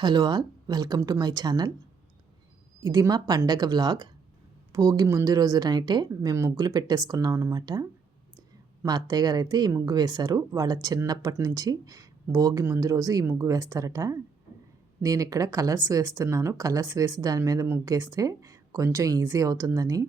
Hello all welcome to my channel. ఇది మా పండగ వ్లాగ్. భోగి ముందు రోజు నైటే మేము ముగ్గులు పెట్టేసుకున్నాం అనమాట మా అత్తయ్య గారు అయితే ఈ ముగ్గు వేశారు. వాళ్ళ చిన్నప్పటి నుంచి భోగి ముందు రోజు ఈ ముగ్గు వేస్తారట. నేను ఇక్కడ కలర్స్ వేస్తున్నాను. కలర్స్ వేసి దాని మీద ముగ్గేస్తే కొంచెం ఈజీ అవుతుందని.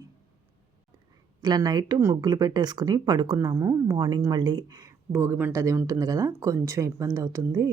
ఇలా నైట్ ముగ్గులు పెట్టేసుకుని పడుకున్నాము. మార్నింగ్ మళ్ళీ భోగి మంట అది ఉంటుంది కదా కొంచెం ఇబ్బంది అవుతుంది.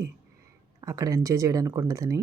అక్కడ ఎంజాయ్ చేయడానికి ఉండదని.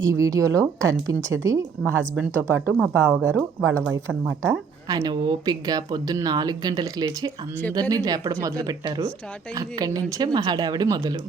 ఈ వీడియోలో కనిపించేది మా హస్బెండ్తో పాటు మా బావగారు వాళ్ళ వైఫ్ అనమాట ఆయన ఓపిక్గా పొద్దున్న నాలుగు గంటలకు లేచి అందరినీ లేపడం మొదలు పెట్టారు అక్కడి నుంచే మా హడావిడి మొదలు.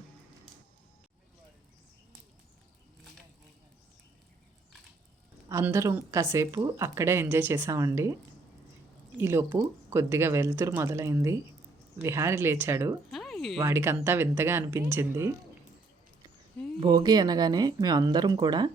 అందరం కాసేపు అక్కడే ఎంజాయ్ చేసామండి. ఈలోపు కొద్దిగా వెలుతురు మొదలైంది. విహారి లేచాడు. వాడికంతా వింతగా అనిపించింది. భోగి అనగానే మేమందరం కూడా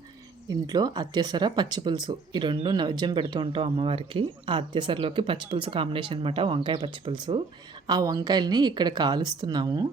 ఇంట్లో అత్యసర పచ్చిపులుసు. ఈ రెండు నైవేద్యం పెడుతూ ఉంటాం అమ్మవారికి. ఆ అత్యసరలోకి పచ్చిపులుసు కాంబినేషన్ అనమాట వంకాయ పచ్చిపులుసు. ఆ వంకాయల్ని ఇక్కడ కాలుస్తున్నాము.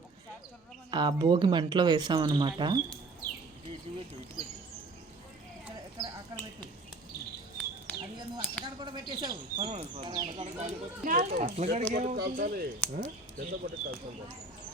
ఆ భోగి మంటలో వేసామన్నమాట.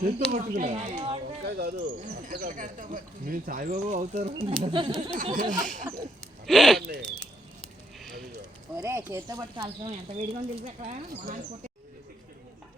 చేత్తో పట్టుకున్నా మీరు సాయిబాబు అవుతారు.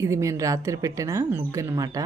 ఇది మేము రాత్రి పెట్టిన ముగ్గు అనమాట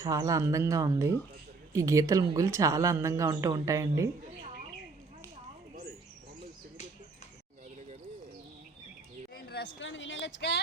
చాలా అందంగా ఉంది. ఈ గీతల ముగ్గులు చాలా అందంగా ఉంటూ ఉంటాయండి.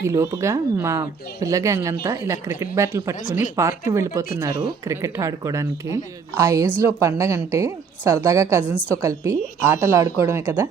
ఈ లోపుగా మా పిల్ల గ్యాంగ్ అంతా ఇలా క్రికెట్ బ్యాట్లు పట్టుకుని పార్క్కి వెళ్ళిపోతున్నారు క్రికెట్ ఆడుకోవడానికి. ఆ ఏజ్లో పండగ అంటే సరదాగా కజిన్స్తో కలిపి ఆటలు ఆడుకోవడమే కదా?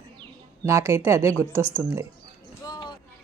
నాకైతే అదే గుర్తొస్తుంది.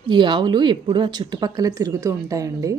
ఈ ఆవులు ఎప్పుడూ ఆ చుట్టుపక్కలే తిరుగుతూ ఉంటాయండి.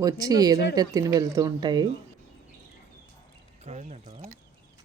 వచ్చి ఏదుంటే తిని వెళ్తూ ఉంటాయి.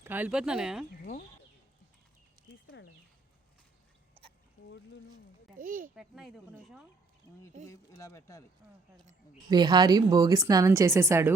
కాలిపోతున్నానే విహారి భోగి స్నానం చేసేసాడు.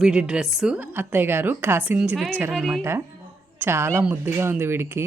వీడి డ్రెస్సు అత్తయ్య గారు కాశీ నుంచి తెచ్చారనమాట చాలా ముద్దుగా ఉంది వీడికి.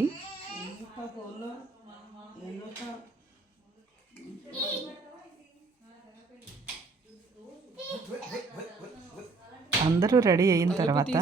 అందరూ రెడీ అయిన తర్వాత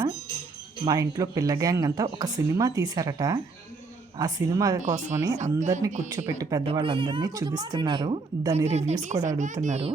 మా ఇంట్లో పిల్ల గ్యాంగ్ అంతా ఒక సినిమా తీశారట. ఆ సినిమా కోసమని అందరినీ కూర్చోపెట్టి పెద్దవాళ్ళందరినీ చూపిస్తున్నారు. దాని రివ్యూస్ కూడా అడుగుతున్నారు.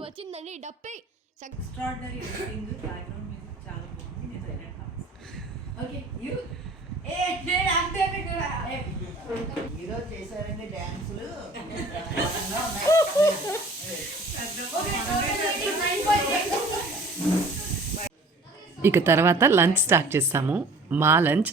ఇక తర్వాత లంచ్ స్టార్ట్ చేస్తాము. మా లంచ్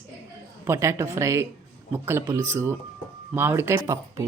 పొటాటో ఫ్రై ముక్కల పులుసు మామిడికాయ పప్పు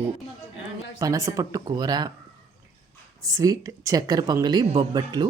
పనసపొట్టు కూర స్వీట్ చక్కెర పొంగలి బొబ్బట్లు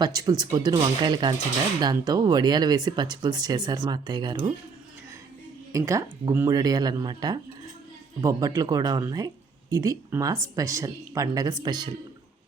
పచ్చిపులుసు పొద్దున వంకాయలు కాల్చగా దాంతో వడియాలు వేసి పచ్చిపులుసు చేశారు మా అత్తయ్య గారు. ఇంకా గుమ్ముడు వడియాలు అనమాట బొబ్బట్లు కూడా ఉన్నాయి. ఇది మా స్పెషల్ పండగ స్పెషల్.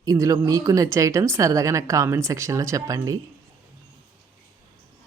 ఇందులో మీకు నచ్చే ఐటమ్స్ సరదాగా నాకు కామెంట్ సెక్షన్లో చెప్పండి.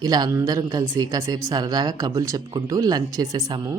ఇలా అందరం కలిసి కాసేపు సరదాగా కబుర్లు చెప్పుకుంటూ లంచ్ చేసేసాము.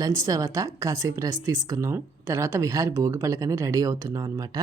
లంచ్ తర్వాత కాసేపు రెస్ట్ తీసుకున్నాం. తర్వాత విహారి భోగిపళ్ళకని రెడీ అవుతున్నాం అనమాట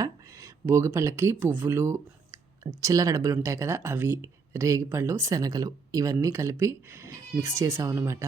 భోగిపళ్ళకి పువ్వులు చిల్లర డబ్బులు ఉంటాయి కదా అవి రేగిపళ్ళు శనగలు ఇవన్నీ కలిపి మిక్స్ చేసామన్నమాట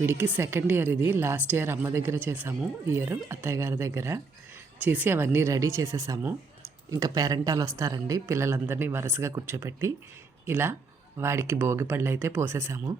వీడికి సెకండ్ ఇయర్ ఇది. లాస్ట్ ఇయర్ అమ్మ దగ్గర చేసాము. ఇయర్ అత్తయ్య గారి దగ్గర చేసి అవన్నీ రెడీ చేసేసాము. ఇంకా పేరెంటాలు వస్తారండి. పిల్లలందరినీ వరుసగా కూర్చోపెట్టి ఇలా వాడికి భోగిపళ్ళు అయితే పోసేసాము.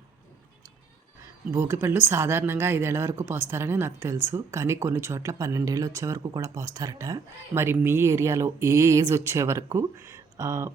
భోగిపళ్ళు సాధారణంగా ఐదేళ్ళ వరకు పోస్తారని నాకు తెలుసు. కానీ కొన్ని చోట్ల పన్నెండేళ్ళు వచ్చే వరకు కూడా పోస్తారట. మరి మీ ఏరియాలో ఏ ఏజ్ వచ్చే వరకు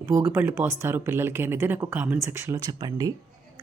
భోగిపళ్ళు పోస్తారు పిల్లలకి అనేది నాకు కామెంట్ సెక్షన్లో చెప్పండి.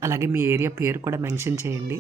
అలాగే మీ ఏరియా పేరు కూడా మెన్షన్ చేయండి.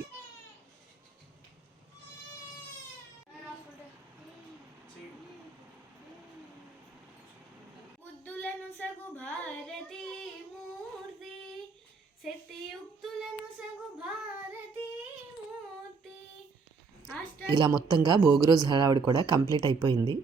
ఇలా మొత్తంగా భోగి రోజు హడావిడి కూడా కంప్లీట్ అయిపోయింది.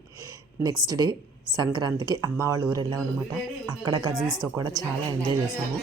నెక్స్ట్ డే సంక్రాంతికి అమ్మ వాళ్ళ ఊరు వెళ్ళాం అనమాట అక్కడ కజిన్స్తో కూడా చాలా ఎంజాయ్ చేశాము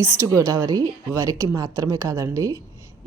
ఈస్ట్ గోదావరి వరికి మాత్రమే కాదండి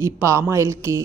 ఈ పామ్ ఆయిల్కి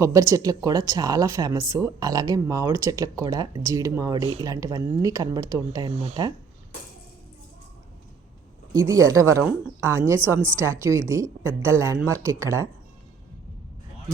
కొబ్బరి చెట్లకు కూడా చాలా ఫేమస్. అలాగే మామిడి చెట్లకు కూడా జీడి మామిడి ఇలాంటివన్నీ కనబడుతూ ఉంటాయన్నమాట. ఇది ఎర్రవరం. ఆంజనేయ స్వామి స్టాచ్యూ ఇది. పెద్ద ల్యాండ్ మార్క్ ఇక్కడ.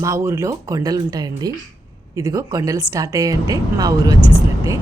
మా ఊరిలో కొండలు ఉంటాయండి ఇదిగో కొండలు స్టార్ట్ అయ్యాయంటే మా ఊరు వచ్చేసినట్టే.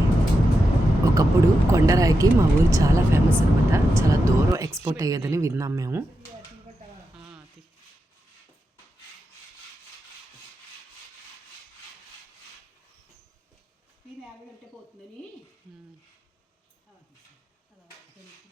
ఒకప్పుడు కొండరాయికి మా ఊరు చాలా ఫేమస్ అనమాట చాలా దూరం ఎక్స్పోర్ట్ అయ్యేదని విన్నాం మేము.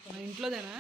మన ఇంట్లోదేనా?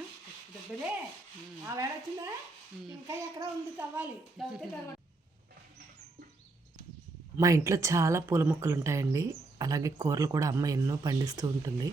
మా ఇంట్లో చాలా పూల మొక్కలు ఉంటాయండి. అలాగే కూరలు కూడా అమ్మ ఎన్నో పండిస్తూ ఉంటుంది.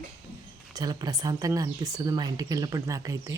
చాలా ప్రశాంతంగా అనిపిస్తుంది మా ఇంటికి వెళ్ళినప్పుడు నాకైతే.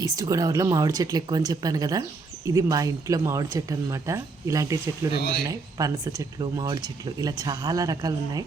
ఈస్ట్ గోదావరిలో మామిడి చెట్లు ఎక్కువ అని చెప్పాను కదా. ఇది మా ఇంట్లో మామిడి చెట్టు అనమాట ఇలాంటి చెట్లు రెండు ఉన్నాయి. పనస చెట్లు మామిడి చెట్లు ఇలా చాలా రకాలు ఉన్నాయి.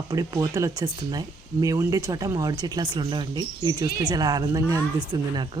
అప్పుడే పూతలు వచ్చేస్తున్నాయి. మేము ఉండే చోట మామిడి చెట్లు అసలు ఉండవండి. ఇవి చూస్తే చాలా ఆనందంగా అనిపిస్తుంది నాకు.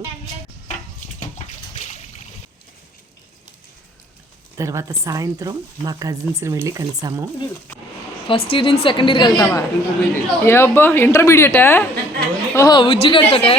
తర్వాత సాయంత్రం మా కజిన్స్ని వెళ్ళి కలిసాము. ఫస్ట్ ఇయర్ నుంచి సెకండ్ ఇయర్కి వెళ్తావా? ఏ అబ్బా ఇంటర్మీడియటా ఓహో ఉజ్జిగడితోటే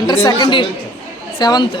ఇంటర్ సెకండ్ ఇయర్ సెవెంత్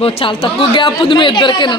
బో చాలా తక్కువ గ్యాప్ ఉంది మీ ఇద్దరికేనా.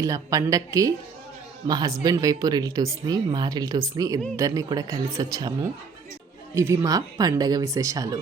ఇలా పండక్కి మా హస్బెండ్ వైపు రిలేటివ్స్ని మా రిలేటివ్స్ని ఇద్దరిని కూడా కలిసి వచ్చాము ఇవి మా పండగ విశేషాలు.